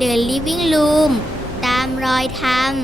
The Living Room ตามรอยธรรม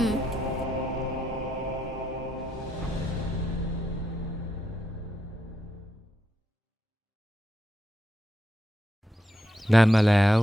นานมาแล้ว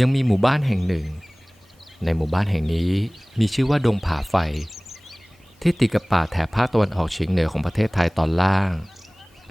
ยังมีหมู่บ้านแห่งหนึ่ง ในหมู่บ้านแห่งนี้มีชื่อว่าดงผาไฟ ที่ติดกับป่าแถบภาคตะวันออกเฉียงเหนือของประเทศไทยตอนล่าง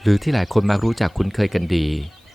หรือที่หลายคนมักรู้จักคุ้นเคยกันดี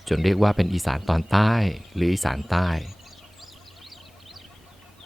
จนเรียกว่าเป็นอีสานตอนใต้หรืออีสานใต้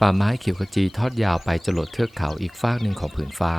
ป่าไม้เขียวขจีทอดยาวไปจรดเทือกเขาอีกฟากหนึ่งของผืนฟ้า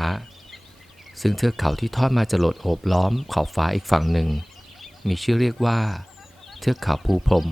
ซึ่งเทือกเขาที่ทอดมาจรดโอบล้อมขอบฟ้าอีกฝั่งหนึ่ง มีชื่อเรียกว่า เทือกเขาภูพรม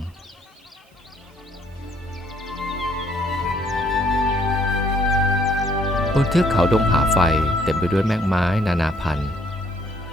บนเทือกเขาดงผาไฟเต็มไปด้วยแมกไม้นานาพันธุ์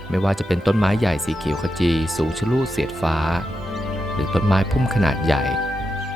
ไม่ว่าจะเป็นต้นไม้ใหญ่สีเขียวขจีสูงชะลูดเสียดฟ้า หรือต้นไม้พุ่มขนาดใหญ่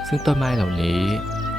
ซึ่งต้นไม้เหล่านี้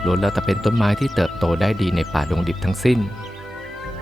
ล้วนแล้วแต่เป็นต้นไม้ที่เติบโตได้ดีในป่าดงดิบทั้งสิ้น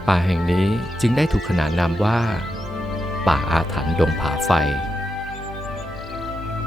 ป่าแห่งนี้จึงได้ถูกขนานนามว่า ป่าอาถรรพ์ดงผาไฟ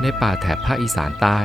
ในป่าแถบภาคอีสานใต้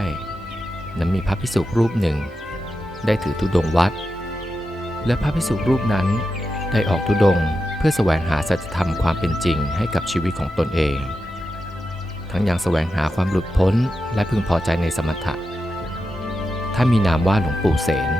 นั้นมีพระภิกษุรูปหนึ่ง ได้ถือธุดงวัด และพระภิกษุรูปนั้นได้ออกทุดงเพื่อแสวงหาสัจธรรมความเป็นจริงให้กับชีวิตของตนเอง ทั้งยังแสวงหาความหลุดพ้นและพึงพอใจในสมถะ ท่านมีนามว่าหลวงปู่เสน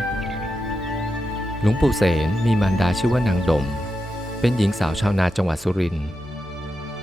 หลวงปู่เสนมีมารดาชื่อว่านางดม เป็นหญิงสาวชาวนาจังหวัดสุรินทร์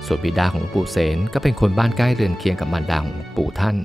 ส่วนบิดาของหลวงปู่เสนก็เป็นคนบ้านใกล้เรือนเคียงกับมารดาของหลวงปู่ท่าน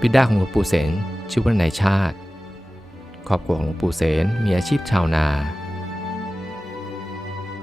บิดาของหลวงปู่เสนชื่อว่านายชาติ ครอบครัวของหลวงปู่เสนมีอาชีพชาวนา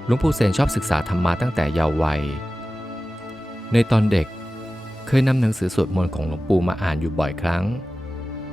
หลวงปู่เสนชอบศึกษาธรรมะตั้งแต่เยาว์วัย ในตอนเด็กเคยนำหนังสือสวดมนต์ของหลวงปู่มาอ่านอยู่บ่อยครั้ง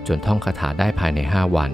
จนท่องคาถาได้ภายใน 5 วัน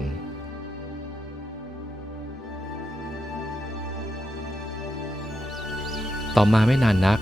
ต่อมาไม่นานนัก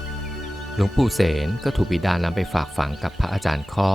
หลวงปู่เสนก็ถูกบิดานำไปฝากฝังกับพระอาจารย์ข้อ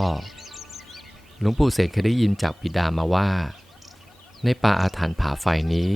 หลวงปู่เสนเคยได้ยินจากบิดามาว่า ในป่าอาถรรพ์ผาไฟนี้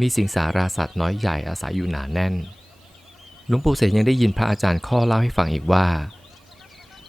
มีสิงสาราสัตว์น้อยใหญ่อาศัยอยู่หนาแน่น หลวงปู่เสนยังได้ยินพระอาจารย์ข้อเล่าให้ฟังอีกว่า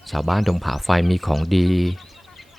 ชาวบ้านดงผาไฟมีของดี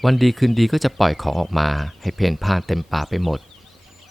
วันดีคืนดีก็จะปล่อยของออกมาให้เพนพ่านเต็มป่าไปหมด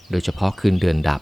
โดยเฉพาะคืนเดือนดับ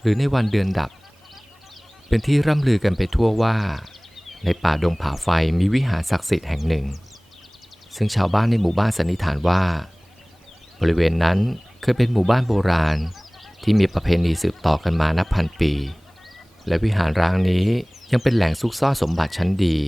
หรือในวันเดือนดับ เป็นที่ร่ำลือกันไปทั่วว่า ในป่าดงผาไฟมีวิหารศักดิ์สิทธิ์แห่งหนึ่ง ซึ่งชาวบ้านในหมู่บ้านสันนิษฐานว่า บริเวณนั้นเคยเป็นหมู่บ้านโบราณที่มีประเพณีสืบต่อกันมานับพันปี และวิหารร้างนี้ยังเป็นแหล่งซุกซ่อนสมบัติชั้นดี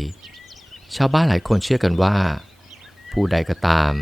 ชาวบ้านหลายคนเชื่อกันว่า ผู้ใดก็ตาม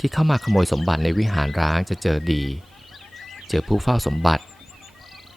ที่เข้ามาขโมยสมบัติในวิหารร้างจะเจอดี เจอผู้เฝ้าสมบัติ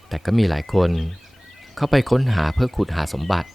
แต่ก็มีหลายคนเข้าไปค้นหาเพื่อขุดหาสมบัติ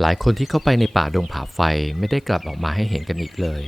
หลายคนที่เข้าไปในป่าดงผาไฟไม่ได้กลับออกมาให้เห็นกันอีกเลย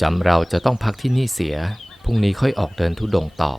จำเราจะต้องพักที่นี่เสีย พรุ่งนี้ค่อยออกเดินทุดงต่อ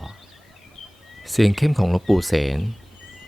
เสียงเข้มของหลวงปู่เสน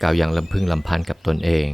กล่าวอย่างลำพึงลำพันกับตนเอง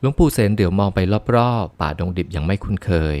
หลวงปู่เสนเดี๋ยวมองไปรอบๆป่าดงดิบอยังไม่คุ้นเคย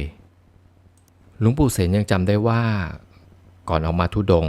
หลวงปู่เสนยังจำได้ว่า ก่อนออกมาทุดง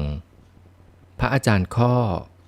พระอาจารย์ข้อ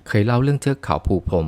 เคยเล่าเรื่องเทือกเขาภูพรม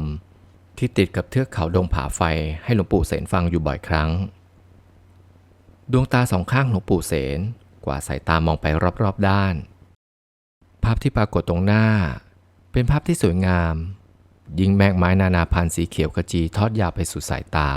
ที่ติดกับเทือกเขาดงผาไฟให้หลวงปู่เสนฟังอยู่บ่อยครั้ง ดวงตาสองข้างหลวงปู่เสนกว่าดสายตามองไปรอบๆด้าน ภาพที่ปรากฏตรงหน้า เป็นภาพที่สวยงาม ยิ่งแมกไม้นานาพันธุ์สีเขียวขจีทอดยาวไปสุดสายตา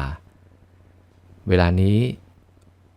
เวลานี้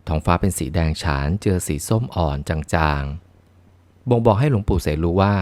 ท้องฟ้าเป็นสีแดงฉานเจือสีส้มอ่อนจางๆ บ่งบอกให้หลวงปู่เสรู้ว่า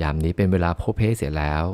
ยามนี้เป็นเวลาโพเพเสียแล้ว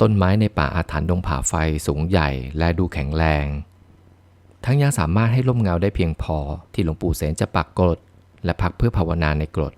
ต้นไม้ในป่าอาถรรพ์ดงผาไฟสูงใหญ่และดูแข็งแรง ทั้งยังสามารถให้ร่มเงาได้เพียงพอที่หลวงปู่เสนจะปักกรดและพักเพื่อภาวนาในกรด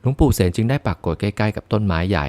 หลวงปู่เสนจึงได้ปักกรดใกล้ๆกับต้นไม้ใหญ่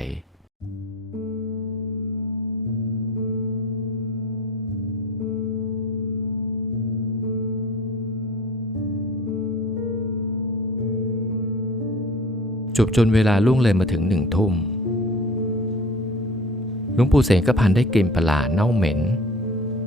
บจนเวลาล่วงเลยมาถึงหนึ่งทุ่มหลวงปู่เสนก็พันได้กลิ่นประหลาดเน่าเหม็น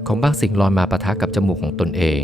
ของบางสิ่งลอยมาปะทะกับจมูกของตนเอง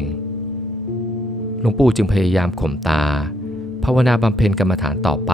หลวงปู่จึงพยายามข่มตา ภาวนาบำเพ็ญกรรมฐานต่อไป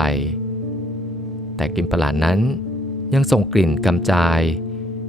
แต่กลิ่นประหลาดนั้นยังส่งกลิ่นกำจาย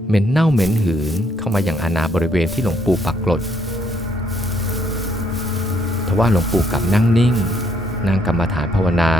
เหม็นเน่าเหม็นหืนเข้ามาอย่างอาณาบริเวณที่หลวงปู่ปักกลดทว่าหลวงปู่กลับนั่งนิ่ง นั่งกรรมฐานภาวนา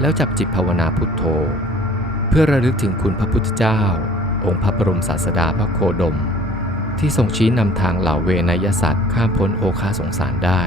แล้วจับจิตภาวนาพุทโธ เพื่อระลึกถึงคุณพระพุทธเจ้า องค์พระบรมศาสดาพระโคดม ที่ทรงชี้นำทางเหล่าเวนยสัตว์ข้ามพ้นโอคาสงสารได้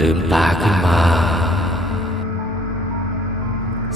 ลืมตาขึ้นมา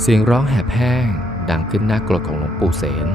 เสียงร้องแหบแห้งดังขึ้นหน้ากรดของหลวงปู่เสน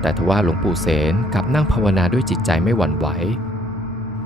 แต่ทว่าหลวงปู่เสนกลับนั่งภาวนาด้วยจิตใจไม่หวั่นไหว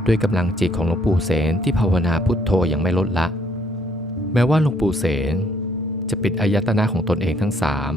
ด้วยกำลังจิตของหลวงปู่เสนที่ภาวนาพุทโธอย่างไม่ลดละ แม้ว่าหลวงปู่เสนจะปิดอายตนะของตนเองทั้งสาม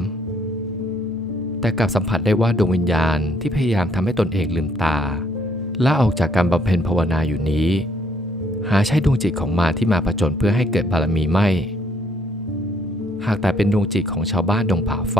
แต่กลับสัมผัสได้ว่าดวงวิญญาณที่พยายามทำให้ตนเองลืมตา และออกจากการบำเพ็ญภาวนาอยู่นี้ หาใช่ดวงจิตของมาที่มาผจญเพื่อให้เกิดบารมีไม่ หากแต่เป็นดวงจิตของชาวบ้านดงผาไฟ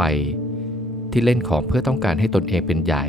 ที่เล่นของเพื่อต้องการให้ตนเองเป็นใหญ่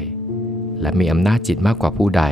และมีอำนาจจิตมากกว่าผู้ใด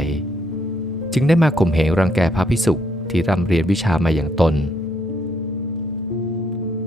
จึงได้มาข่มเหงรังแกพระพิสุที่ร่ำเรียนวิชามาอย่างตน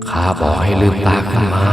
ข้าบอกให้ลืมตาขึ้นมา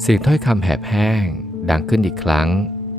เสียงถ้อยคำแหบแห้ง ดังขึ้นอีกครั้ง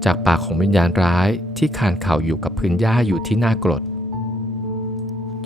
จากปากของวิญญาณร้ายที่คานเข่าอยู่กับพื้นหญ้าอยู่ที่หน้ากรด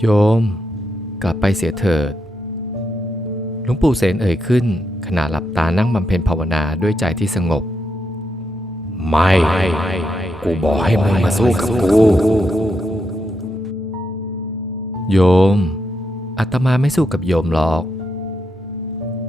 โยม กลับไปเสียเถิดหลวงปู่เสนเอ่ยขึ้น ขณะหลับตานั่งบำเพ็ญภาวนาด้วยใจที่สงบ ไม่ กูบอกให้มึงมาสู้กับกู โยม อาตมาไม่สู้กับโยมหรอก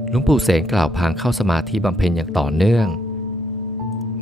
หลวงปู่เสนกล่าวพางเข้าสมาธิบำเพ็ญอย่างต่อเนื่อง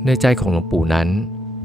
ในใจของหลวงปู่นั้น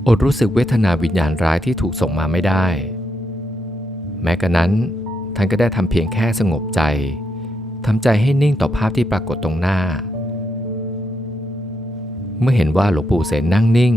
อดรู้สึกเวทนาวิญญาณร้ายที่ถูกส่งมาไม่ได้ แม้กระนั้นท่านก็ได้ทำเพียงแค่สงบใจทำใจให้นิ่งต่อภาพที่ปรากฏตรงหน้า เมื่อเห็นว่าหลวงปู่เสนนั่งนิ่ง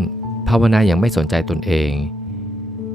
ภาวนาอย่างไม่สนใจตนเอง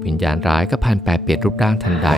วิญญาณร้ายก็พันแปรเปลี่ยนรูปร่างทันใด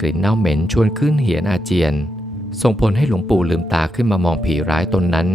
กลิ่นเน่าเหม็นชวนขึ้นเหียนอาเจียน ส่งผลให้หลวงปู่ลืมตาขึ้นมามองผีร้ายตนนั้น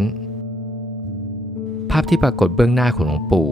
ภาพที่ปรากฏเบื้องหน้าของหลวงปู่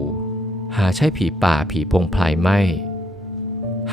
หาใช่ผีป่าผีพงไพรไม่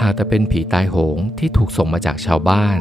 หากแต่เป็นผีตายโหงที่ถูกส่งมาจากชาวบ้าน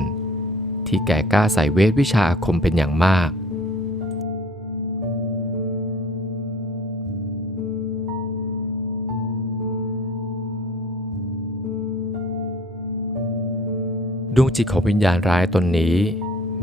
ที่แก่กล้าใส่เวทวิชาอาคมเป็นอย่างมาก ดวงจิตของวิญญาณร้ายตนนี้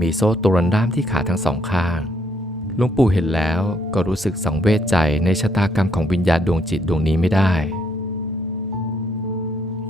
มีโซ่ตรวนด้ามที่ขาทั้งสองข้างหลวงปู่เห็นแล้วก็รู้สึกสังเวชใจในชะตากรรมของวิญญาณดวงจิตดวงนี้ไม่ได้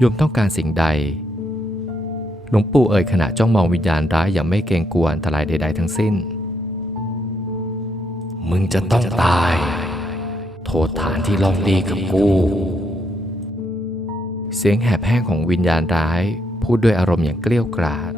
โยมต้องการสิ่งใด หลวงปู่เอ่ยขณะจ้องมองวิญญาณร้ายอย่างไม่เกรงกลัวอันตรายใด ๆ ทั้งสิ้น มึงจะต้องตาย โทษฐานที่ลองดีกับกู เสียงแหบแห้งของวิญญาณร้าย พูดด้วยอารมณ์อย่างเกลี้ยวกราด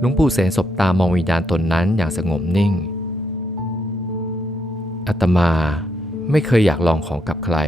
หลวงปู่เสนสบตามองวิญญาณตนนั้นอย่างสงบนิ่งอาตมาไม่เคยอยากลองของกับใคร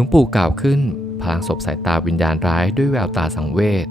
ลวงปู่กล่าวขึ้นพลางสบสายตาวิญญาณร้ายด้วยแววตาสังเวช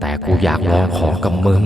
แต่กูอยากลองของกับมึง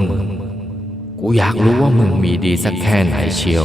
กูอยากรู้ว่ามึงมีดีสักแค่ไหนเชียว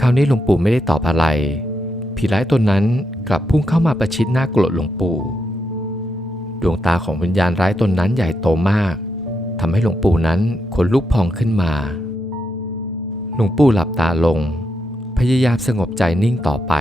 คราวนี้หลวงปู่ไม่ได้ตอบอะไร ผีร้ายตนนั้นกลับพุ่งเข้ามาประชิดหน้ากรดหลวงปู่ ดวงตาของวิญญาณร้ายตนนั้นใหญ่โตมากทำให้หลวงปู่นั้นขนลุกพองขึ้นมา หลวงปู่หลับตาลง พยายามสงบใจนิ่งต่อไป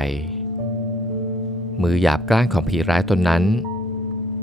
มือหยาบกร้านของผีร้ายตนนั้น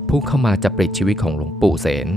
พุ่งเข้ามาจะปลิดชีวิตของหลวงปู่เสน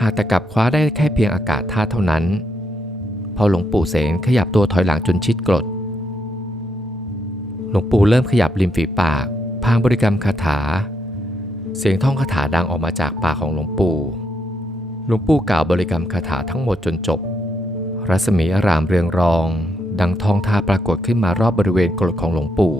หากแต่กลับคว้าได้แค่เพียงอากาศธาตุเท่านั้น พอหลวงปู่เสนขยับตัวถอยหลังจนชิดกรด หลวงปู่เริ่มขยับริมฝีปาก พางบริกรรมคาถา เสียงท่องคาถาดังออกมาจากปากของหลวงปู่ หลวงปู่กล่าวบริกรรมคาถาทั้งหมดจนจบ รัศมีอารามเรืองรอง ดังทองทาปรากฏขึ้นมารอบบริเวณกรดของหลวงปู่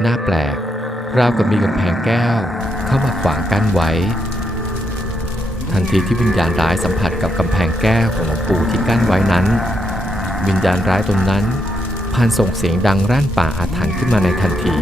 หน้าแปลก ราวกับมีกำแพงแก้ว เข้ามาขวางกั้นไว้ ทันทีที่วิญญาณร้ายสัมผัสกับกำแพงแก้วของหลวงปู่ที่กั้นไว้นั้น วิญญาณร้ายตนนั้นพันส่งเสียงดังร่านป่าอาถรรพ์ขึ้นมาในทันที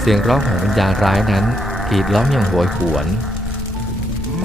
เสียงร้องของวิญญาณร้ายนั้นกรีดร้องอย่างโหยหวน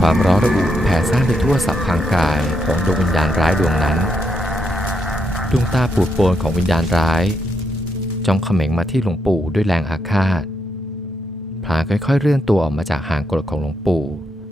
ความร้อนระอุแผ่ซ่านไปทั่วสัพพางกายของดวงวิญญาณร้ายดวงนั้น ดวงตาปูดโปนของวิญญาณร้าย จ้องเขม็งมาที่หลวงปู่ด้วยแรงอาฆาตพลางค่อยๆเลื่อนตัวออกมาจากห่างกรดของหลวงปู่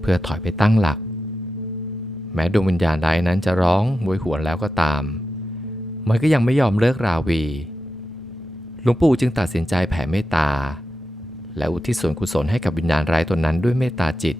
เพื่อถอยไปตั้งหลัก แม้ดวงวิญญาณร้ายนั้นจะร้องโวยหวนแล้วก็ตาม มันก็ยังไม่ยอมเลิกราวี หลวงปู่จึงตัดสินใจแผ่เมตตา และอุทิศส่วนกุศลให้กับวิญญาณร้ายตัวนั้นด้วยเมตตาจิต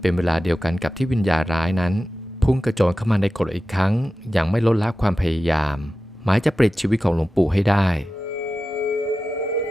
เป็นเวลาเดียวกันกับที่วิญญาณร้ายนั้น พุ่งกระโจนเข้ามาในกรดอีกครั้ง อย่างไม่ลดละความพยายาม หมายจะปลิดชีวิตของหลวงปู่ให้ได้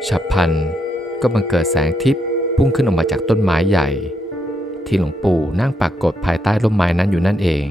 ฉับพันก็บังเกิดแสงทิพย์พุ่งขึ้นออกมาจากต้นไม้ใหญ่ ที่หลวงปู่นั่งปรากกฏภายใต้ร่มไม้นั้นอยู่นั่นเอง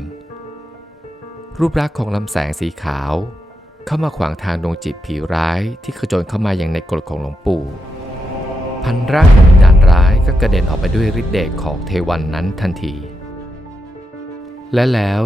รูปลักษณ์ของลำแสงสีขาว เข้ามาขวางทางดวงจิตผีร้ายที่ขจรเข้ามาอย่างในกรดของหลวงปู่ พันร่างของวิญญาณร้ายก็กระเด็นออกไปด้วยฤทธิ์เดชของเทวันนั้นทันที และแล้ว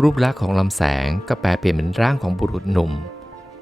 รูปลักษณ์ของลำแสงก็แปลเปลี่ยนเป็นร่างของบุรุษหนุ่ม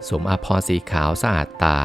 สวมอาภรณ์สีขาวสะอาดตา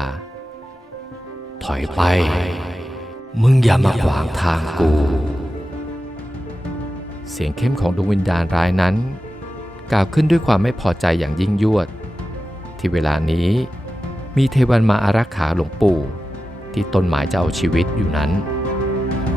ถอยไป มึงอย่ามาขวางทางกู เสียงเข้มของดวงวิญญาณร้ายนั้น กล่าวขึ้นด้วยความไม่พอใจอย่างยิ่งยวด ที่เวลานี้มีเทวันมาอารักขาหลวงปู่ ที่ต้นหมายจะเอาชีวิตอยู่นั้น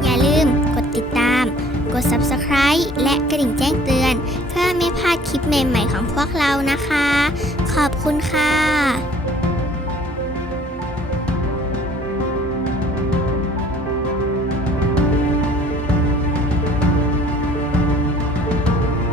อย่าลืมกดติดตาม กด subscribe และกระดิ่งแจ้งเตือน เพื่อไม่พลาดคลิปใหม่ๆของพวกเรานะคะ ขอบคุณค่ะ